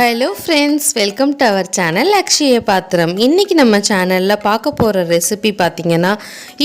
Hello friends welcome to our channel Akshaya Pathiram இன்றைக்கி நம்ம சேனலில் பார்க்க போகிற ரெசிபி பார்த்திங்கன்னா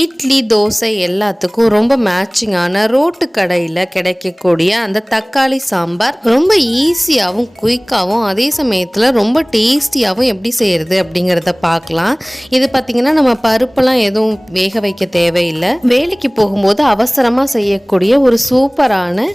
இட்லி தோசை எல்லாத்துக்கும் ரொம்ப மேட்சிங்கான ரோட்டு கடையில் கிடைக்கக்கூடிய அந்த தக்காளி சாம்பார். ரொம்ப ஈஸியாகவும் குயிக்காகவும் அதே சமயத்தில் ரொம்ப டேஸ்டியாகவும் எப்படி செய்கிறது அப்படிங்கிறத பார்க்கலாம். இது பார்த்திங்கன்னா நம்ம பருப்பெல்லாம் எதுவும் வேக வைக்க தேவையில்லை. வேலைக்கு போகும்போது அவசரமாக செய்யக்கூடிய ஒரு சூப்பரான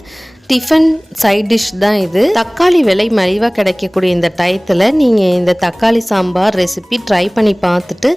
டிஃபன் சைட் டிஷ் தான் இது. தக்காளி விலை மலிவாக கிடைக்கக்கூடிய இந்த டயத்தில் நீங்கள் இந்த தக்காளி சாம்பார் ரெசிபி ட்ரை பண்ணி பார்த்துட்டு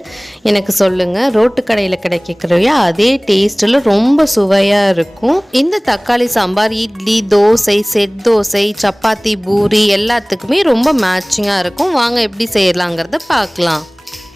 எனக்கு சொல்லுங்கள் ரோட்டு கடையில் கிடைக்கக்கூடிய அதே டேஸ்ட்டில் ரொம்ப சுவையாக இருக்கும். இந்த தக்காளி சாம்பார் இட்லி தோசை செட் தோசை சப்பாத்தி பூரி எல்லாத்துக்குமே ரொம்ப மேட்சிங்காக இருக்கும். வாங்க எப்படி செய்யலாங்கிறத பார்க்கலாம்.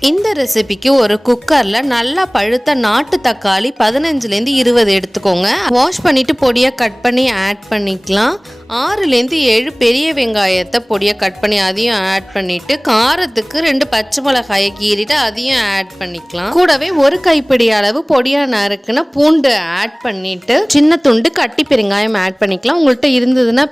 இந்த ரெசிபிக்கு ஒரு குக்கரில் நல்லா பழுத்த நாட்டு தக்காளி பதினஞ்சுலேருந்து இருபது எடுத்துக்கோங்க. வாஷ் பண்ணிவிட்டு பொடியாக கட் பண்ணி ஆட் பண்ணிக்கலாம். ஆறுலேருந்து ஏழு பெரிய வெங்காயத்தை பொடியாக கட் பண்ணி அதையும் ஆட் பண்ணிவிட்டு காரத்துக்கு ரெண்டு பச்சை மிளகாயை கீறிட்டு அதையும் ஆட் பண்ணிக்கலாம். கூடவே ஒரு கைப்பிடி அளவு பொடியாக நறுக்குன்னா பூண்டு ஆட் பண்ணிவிட்டு சின்ன துண்டு கட்டி பெருங்காயம் ஆட் பண்ணிக்கலாம். உங்கள்கிட்ட இருந்ததுன்னா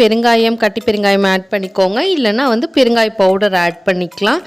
பெருங்காயம் கட்டி பெருங்காயம் ஆட் பண்ணிக்கோங்க. இல்லைன்னா வந்து பெருங்காய பவுடர் ஆட் பண்ணிக்கலாம்.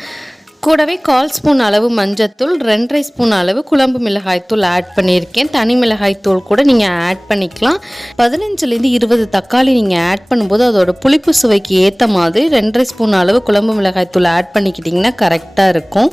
கூடவே கால் ஸ்பூன் அளவு மஞ்சத்தூள் ரெண்டரை ஸ்பூன் அளவு குழம்பு மிளகாய்த்தூள் ஆட் பண்ணியிருக்கேன். தனி மிளகாய்த்தூள் கூட நீங்கள் ஆட் பண்ணிக்கலாம். பதினஞ்சுலேருந்து இருபது தக்காளி நீங்கள் ஆட் பண்ணும்போது அதோட புளிப்பு சுவைக்கு ஏற்ற மாதிரி ரெண்டரை ஸ்பூன் அளவு குழம்பு மிளகாய்த்தூள் ஆட் பண்ணிக்கிட்டிங்கன்னா கரெக்டாக இருக்கும்.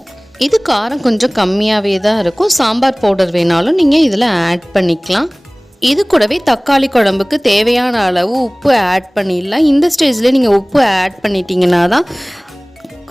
இது காரம் கொஞ்சம் கம்மியாகவே தான் இருக்கும். சாம்பார் பவுடர் வேணாலும் நீங்கள் இதில் ஆட் பண்ணிக்கலாம். இது கூடவே தக்காளி குழம்புக்கு தேவையான அளவு உப்பு ஆட் பண்ணிடலாம். இந்த ஸ்டேஜ்லேயே நீங்கள் உப்பு ஆட் பண்ணிட்டீங்கன்னா தான்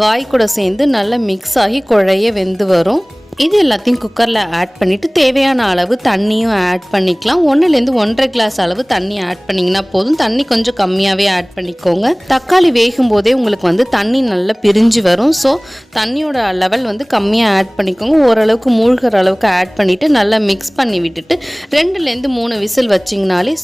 காய் கூட சேர்ந்து நல்லா மிக்ஸ் ஆகி குழைய வெந்து வரும். இது எல்லாத்தையும் குக்கரில் ஆட் பண்ணிவிட்டு தேவையான அளவு தண்ணியும் ஆட் பண்ணிக்கலாம். ஒன்றுலேருந்து ஒன்றரை கிளாஸ் அளவு தண்ணி ஆட் பண்ணிங்கன்னா போதும். தண்ணி கொஞ்சம் கம்மியாகவே ஆட் பண்ணிக்கோங்க. தக்காளி வேகும் போதே உங்களுக்கு வந்து தண்ணி நல்லா பிரிஞ்சு வரும். ஸோ தண்ணியோட லெவல் வந்து கம்மியாக ஆட் பண்ணிக்கோங்க. ஓரளவுக்கு மூழ்கிற அளவுக்கு ஆட் பண்ணிவிட்டு நல்லா மிக்ஸ் பண்ணி விட்டுட்டு ரெண்டுலேருந்து மூணு விசில் வச்சிங்கனாலே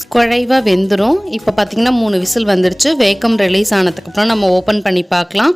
குழைவாக வெந்துடும் இப்போ பார்த்திங்கன்னா மூணு விசில் வந்துருச்சு. வேக்கம் ரிலீஸ் ஆனதுக்கப்புறம் நம்ம ஓப்பன் பண்ணி பார்க்கலாம்.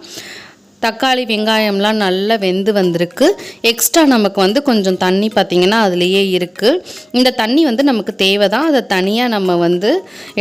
தக்காளி வெங்காயம்லாம் நல்லா வெந்து வந்திருக்கு. எக்ஸ்ட்ரா நமக்கு வந்து கொஞ்சம் தண்ணி பார்த்திங்கன்னா அதுலேயே இருக்குது இந்த தண்ணி வந்து நமக்கு தேவை தான் அதை தனியாக நம்ம வந்து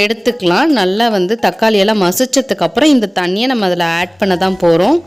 எடுத்துக்கலாம். நல்லா வந்து தக்காளியெல்லாம் மசிச்சதுக்கப்புறம் இந்த தண்ணியை நம்ம அதில் ஆட் பண்ண தான் போகிறோம்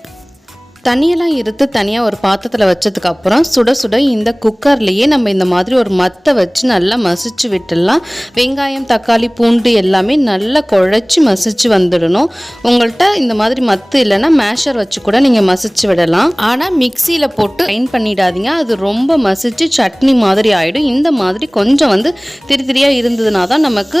தண்ணியெல்லாம் இருத்து தனியாக ஒரு பாத்திரத்தில் வச்சதுக்கப்புறம் சுட சுட இந்த குக்கர்லேயே நம்ம இந்த மாதிரி ஒரு மத்தை வச்சு நல்லா மசிச்சு விட்டுடலாம். வெங்காயம் தக்காளி பூண்டு எல்லாமே நல்லா குழச்சி மசிச்சு வந்துடணும். உங்கள்கிட்ட இந்த மாதிரி மத்து இல்லைன்னா மேஷர் வச்சு கூட நீங்கள் மசிச்சு விடலாம். ஆனால் மிக்சியில் போட்டு கிரைண்ட் பண்ணிடாதீங்க. அது ரொம்ப மசிச்சு சட்னி மாதிரி ஆகிடும் இந்த மாதிரி கொஞ்சம் வந்து திரி திரியாக இருந்ததுனா தான் நமக்கு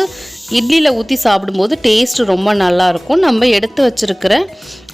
இட்லியில் ஊற்றி சாப்பிடும்போது டேஸ்ட் ரொம்ப நல்லாயிருக்கும். நம்ம எடுத்து வச்சுருக்கிற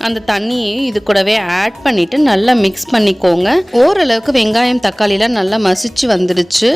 அந்த தண்ணியை இது கூடவே ஆட் பண்ணிவிட்டு நல்லா மிக்ஸ் பண்ணிக்கோங்க. ஓரளவுக்கு வெங்காயம் தக்காளிலாம் நல்லா மசிச்சு வந்துடுச்சு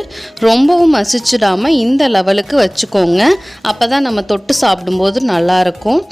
ரொம்பவும் மசிச்சிடாமல் இந்த லெவலுக்கு வச்சுக்கோங்க. அப்போ தான் நம்ம தொட்டு சாப்பிடும்போது நல்லாயிருக்கும்.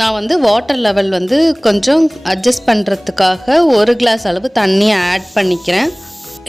நான் வந்து வாட்டர் லெவல் வந்து கொஞ்சம் அட்ஜஸ்ட் பண்ணுறதுக்காக ஒரு கிளாஸ் அளவு தண்ணியை ஆட் பண்ணிக்கிறேன்.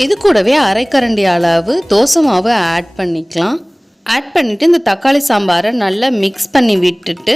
இது கூடவே அரைக்கரண்டி அளவு தோசை மாவு ஆட் பண்ணிக்கலாம். ஆட் பண்ணிவிட்டு இந்த தக்காளி சாம்பாரை நல்லா மிக்ஸ் பண்ணி விட்டுட்டு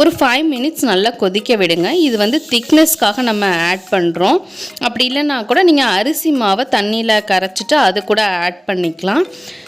ஒரு ஃபைவ் மினிட்ஸ் நல்லா கொதிக்க விடுங்க. இது வந்து திக்னஸ்க்காக நம்ம ஆட் பண்ணுறோம் அப்படி இல்லைன்னா கூட நீங்கள் அரிசி மாவை தண்ணியில் கரைச்சிட்டு அது கூட ஆட் பண்ணிக்கலாம்.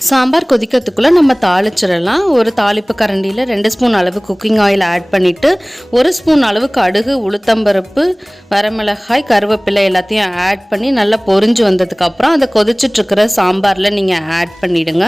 சாம்பார் கொதிக்கிறதுக்குள்ளே நம்ம தாளிச்சிடலாம். ஒரு தாளிப்பு கரண்டியில் ரெண்டு ஸ்பூன் அளவு குக்கிங் ஆயில் ஆட் பண்ணிவிட்டு ஒரு ஸ்பூன் அளவு கடுகு உளுத்தம்பருப்பு வரமிளகாய் கருவேப்பிலை எல்லாத்தையும் ஆட் பண்ணி நல்லா பொரிஞ்சு வந்ததுக்கப்புறம் அதை கொதிச்சிட்ருக்கிற சாம்பாரில் நீங்கள் ஆட் பண்ணிவிடுங்க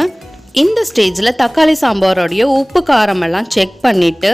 இந்த ஸ்டேஜில் தக்காளி சாம்பாரோடைய உப்பு காரமெல்லாம் செக் பண்ணிவிட்டு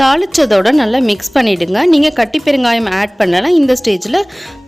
தாளிச்சதோட நல்லா மிக்ஸ் பண்ணிவிடுங்க நீங்கள் கட்டி பெருங்காயம் ஆட் பண்ணலாம். இந்த ஸ்டேஜில்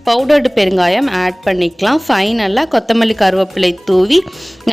பவுடர்டு பெருங்காயம் ஆட் பண்ணிக்கலாம். ஃபைனலாக கொத்தமல்லி கருவேப்பிலை தூவி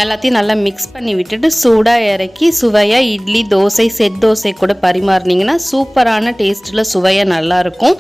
எல்லாத்தையும் நல்லா மிக்ஸ் பண்ணி விட்டுட்டு சூடாக இறக்கி சுவையாக இட்லி தோசை செட் தோசை கூட பரிமாறினீங்கன்னா சூப்பரான டேஸ்ட்டில் சுவையாக நல்லாயிருக்கும்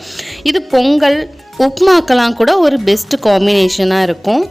இது பொங்கல் உப்மாக்கெல்லாம் கூட ஒரு பெஸ்ட்டு காம்பினேஷனாக இருக்கும்.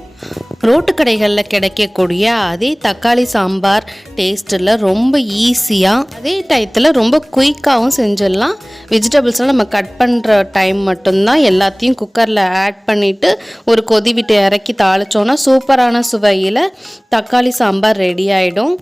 ரோட்டு கடைகளில் கிடைக்கக்கூடிய அதே தக்காளி சாம்பார் டேஸ்ட்டில் ரொம்ப ஈஸியாக அதே டயத்தில் ரொம்ப குயிக்காகவும் செஞ்சிடலாம். வெஜிடபிள்ஸ்லாம் நம்ம கட் பண்ணுற டைம் மட்டும்தான் எல்லாத்தையும் குக்கரில் ஆட் பண்ணிவிட்டு ஒரு கொதி விட்டு இறக்கி தாளிச்சோன்னா சூப்பரான சுவையில் தக்காளி சாம்பார் ரெடி ஆகிடும்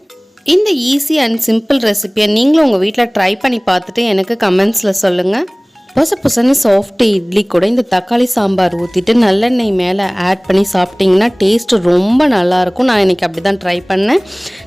இந்த ஈஸி அண்ட் சிம்பிள் ரெசிபியை நீங்களும் உங்கள் வீட்டில் ட்ரை பண்ணி பார்த்துட்டு எனக்கு கமெண்ட்ஸில் சொல்லுங்கள் புச புசன்னு சாஃப்ட் இட்லி கூட இந்த தக்காளி சாம்பார் ஊற்றிட்டு நல்லெண்ணெய் மேலே ஆட் பண்ணி சாப்பிட்டிங்கன்னா டேஸ்ட் ரொம்ப நல்லாயிருக்கும் நான் இன்றைக்கி அப்படி தான் ட்ரை பண்ணேன்.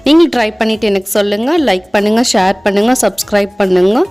நீங்கள் ட்ரை பண்ணிவிட்டு எனக்கு சொல்லுங்கள் லைக் பண்ணுங்கள் ஷேர் பண்ணுங்கள் சப்ஸ்கிரைப் பண்ணுங்கள்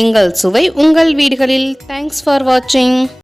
எங்கள் சுவை உங்கள் வீடுகளில். தேங்க்ஸ் ஃபார் வாட்சிங்